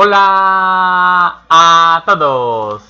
Hola a todos,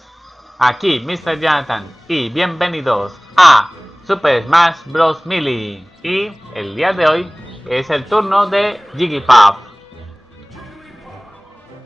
aquí Mr. Jonathan y bienvenidos a Super Smash Bros. Melee. Y el día de hoy es el turno de Jigglypuff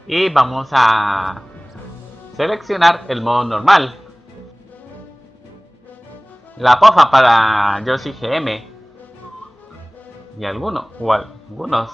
y vamos a seleccionar el modo normal. La pofa para Yoshi GM y algunos o algunos.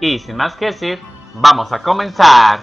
Y sin más que decir vamos a comenzar.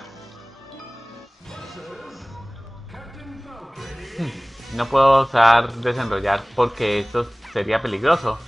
Hmm, no puedo usar desenrollar porque esto sería peligroso.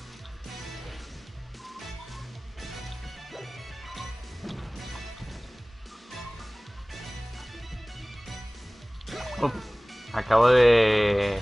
Acabo de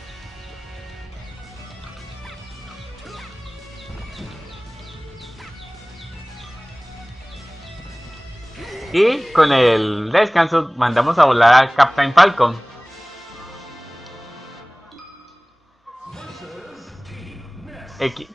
Y con el descanso mandamos a volar a Captain Falcon.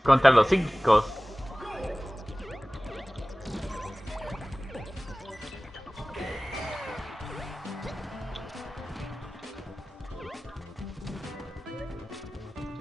contra los psíquicos.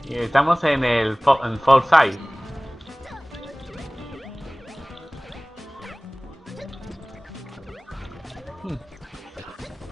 Y estamos en el en Side.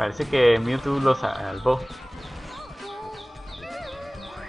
Parece que Mewtwo lo salvó.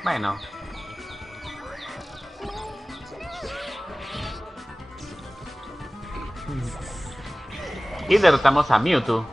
Bueno. Y derrotamos a Mewtwo.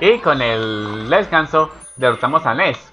Y con el descanso derrotamos a Ness.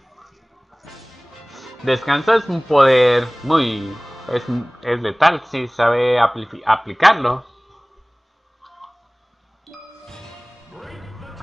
Descanso es un poder muy... es, es letal si sabe aplicarlo.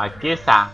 Aquí está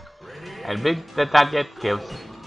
el Big the Target que es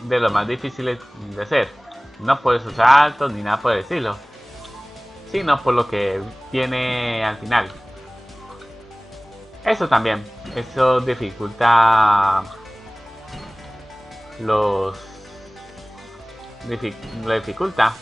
de lo más difícil de hacer. No puedes usar altos ni nada por decirlo. Sino por lo que viene al final. Eso también. Eso dificulta los... lo dificulta.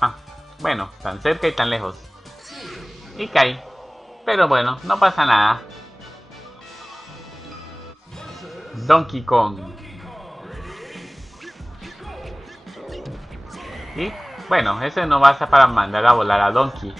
Ah, bueno, tan cerca y tan lejos. Y cae. Pero bueno, no pasa nada. Donkey Kong. Y bueno, ese no basta para mandar a volar a Donkey.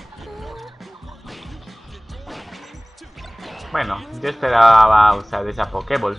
Bueno, yo esperaba usar esa Pokéball.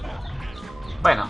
Bueno,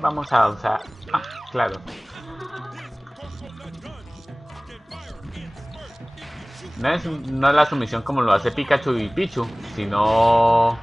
Vamos a usar... Ah, claro. No es, no es la sumisión como lo hace Pikachu y Pichu, sino...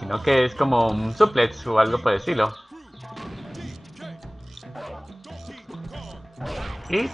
Sino que es como un suplex o algo por decirlo. Y...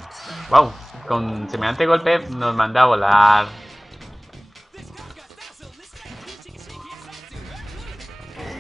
¡Wow! Con semejante golpe nos manda a volar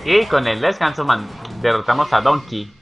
Y con el descanso derrotamos a Donkey.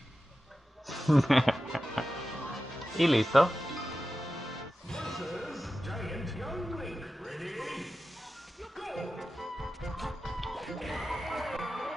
y listo.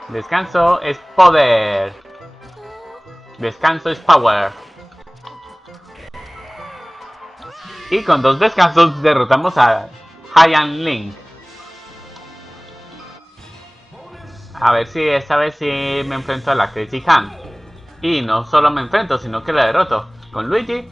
Descanso es poder. Descanso es power. Y con dos descansos derrotamos a Hyan Link. A ver si esta vez sí me enfrento a la Crazy Han. Y no solo me enfrento, sino que la derroto. Con Luigi.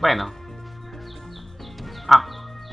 Bueno. Ah,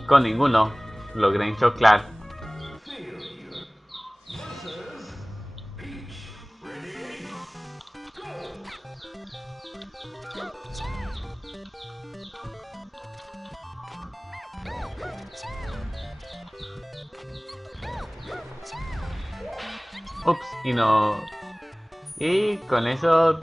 con ninguno. Logré enchoclar. Ups, y no... Y con eso...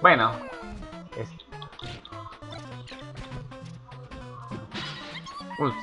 Bueno. Ups.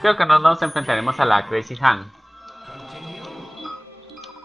Creo que no nos enfrentaremos a la Crazy Han.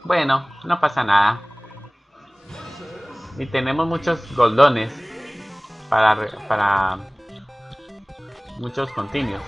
Bueno, no pasa nada. Y tenemos muchos goldones para, para muchos continuos.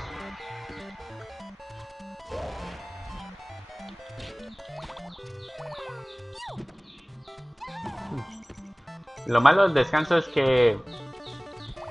Lo malo del descanso es que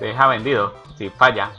te deja vendido si falla.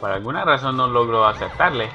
Por alguna razón no logro aceptarle.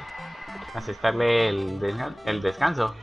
Aceptarle el descanso.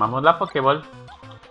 Tomamos la Pokéball.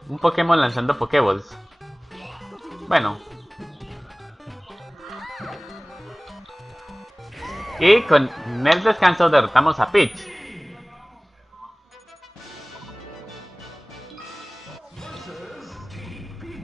Un Pokémon lanzando Pokéballs. Bueno. Y con el descanso derrotamos a Peach.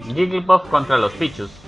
Jigglypuff contra los Pichus.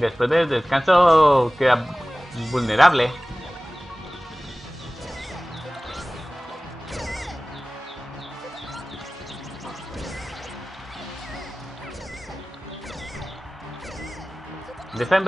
Después del descanso queda vulnerable.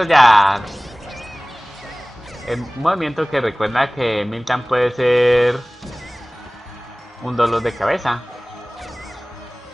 ya El movimiento que recuerda que Milton puede ser un dolor de cabeza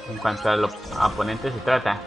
en cuanto a los oponentes se trata.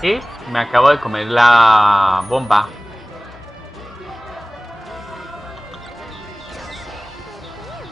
Y me acabo de comer la bomba.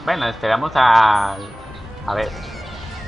Bueno, esperamos a... A ver.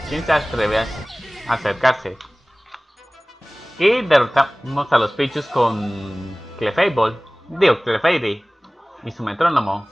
¿Quién se atreve a acercarse? Y derrotamos a los Pichus con Clefable. Digo, Clefairy. Y su metrónomo.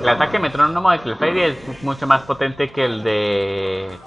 El ataque metrónomo de Clefairy es mucho más potente que el de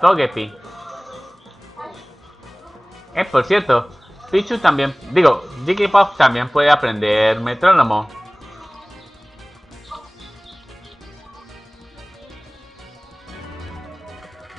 Togepi. Eh, por cierto, Pichu también, digo, Jigglypuff también puede aprender metrónomo.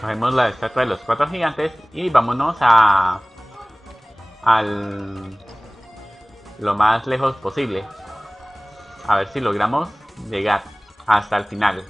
Cogemos la estatua de los cuatro gigantes y vámonos a... al... lo más lejos posible. A ver si logramos llegar hasta el final.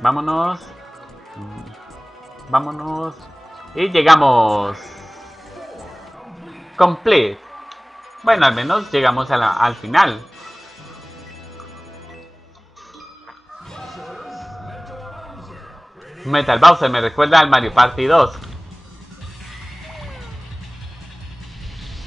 Vámonos. Vámonos. Y llegamos. Complete. Bueno, al menos llegamos al final. Metal Bowser me recuerda al Mario Party 2.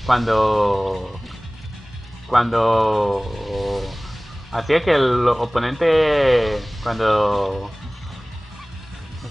Cuando... Cuando... Hacía que el oponente... Cuando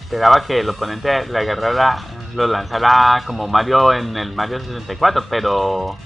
esperaba que el oponente la agarrara, lo lanzara como Mario en el Mario 64, pero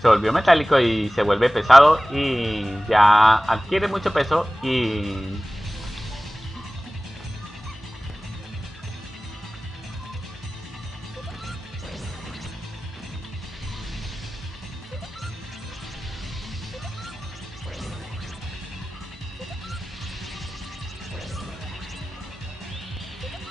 se volvió metálico y se vuelve pesado y ya adquiere mucho peso y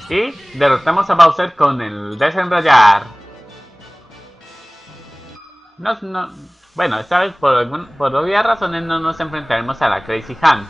Y derrotamos a Bowser con el desenrollar. No, bueno, esta vez por, por obvias razones no nos enfrentaremos a la Crazy Han.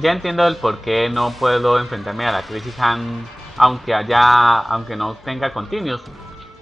Ya entiendo el por qué no puedo enfrentarme a la Crazy Han aunque haya, aunque no tenga continuos.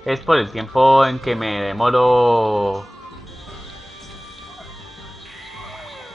Es por el tiempo en que me demoro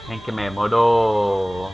en que me demoro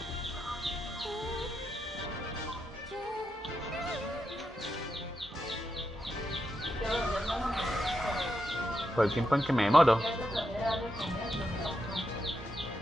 por el tiempo en que me demoro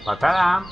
patada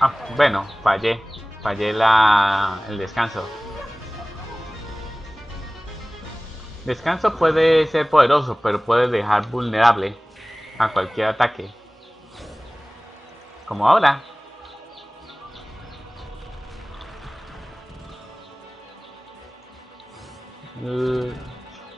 Ah, bueno, fallé. Fallé la... el descanso. Descanso puede ser poderoso, pero puede dejar vulnerable a cualquier ataque. Como ahora.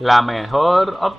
La mejor,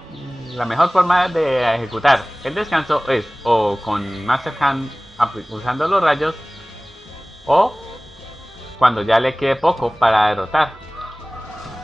la mejor forma de ejecutar el descanso es o con Master Hand usando los rayos o cuando ya le quede poco para derrotar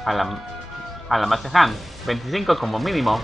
a la, a la Master Hand. 25 como mínimo.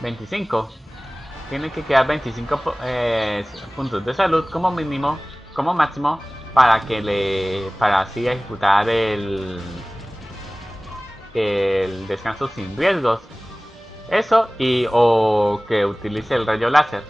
25. Tiene que quedar 25 eh, puntos de salud como mínimo, como máximo, para que le, para así ejecutar el, el descanso sin riesgos. Eso y o que utilice el rayo láser.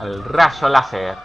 El rayo láser.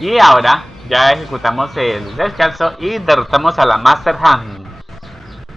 Y ahora ya ejecutamos el descanso y derrotamos a la Master Hand.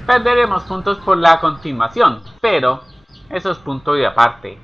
Perderemos puntos por la continuación, pero eso es punto y aparte.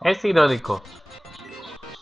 Es irónico.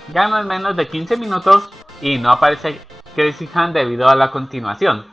Gano en menos de 15 minutos y no aparece Crazy Hand debido a la continuación.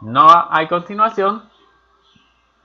No hay continuación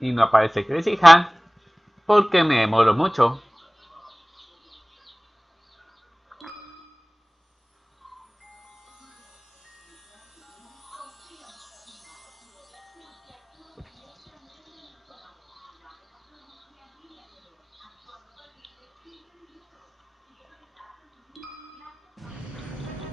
y no aparece Crazy Hand porque me demoro mucho.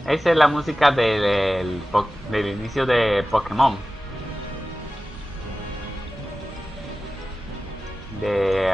Esa es la música del, del inicio de Pokémon. De,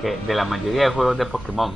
que, de la mayoría de juegos de Pokémon.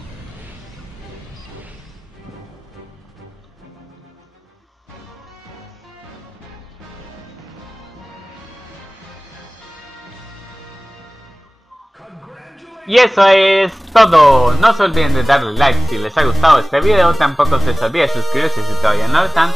Y eso es todo. No se olviden de darle like si les ha gustado este video. Tampoco se les olvide suscribirse si todavía no lo están.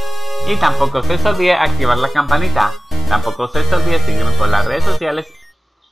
Y tampoco se les olvide activar la campanita. Tampoco se les olvide seguirme por las redes sociales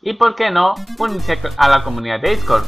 y por qué no unirse a la comunidad de Discord.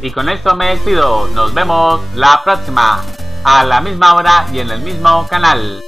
Y con esto me despido, nos vemos la próxima, a la misma hora y en el mismo canal.